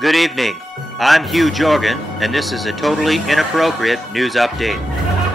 Good evening. I'm Hugh Jorgan, and this is a totally inappropriate news update.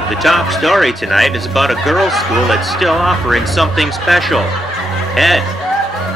The top story tonight is about a girls' school that's still offering something special. Ed,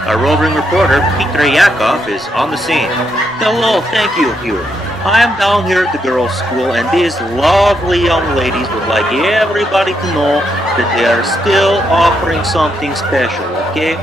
our roving reporter Peter Yakov is on the scene. Hello, thank you, Hugh. I am down here at the girls' school, and these lovely young ladies would like everybody to know that they are still offering something special, okay?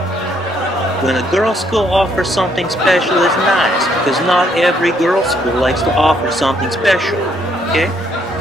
When a girls' school offers something special, it's nice, because not every girls' school likes to offer something special, okay?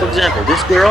For example, this girl,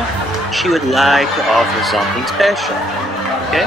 she would like to offer something special, okay?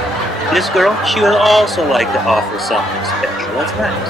This girl, she would also like to offer something special, that's nice.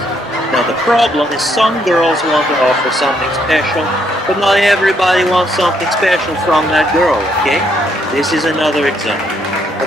Now the problem is some girls want to offer something special, but not everybody wants something special from that girl, okay? This is another example.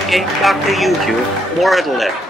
Okay, back to you, Hugh. More at 11.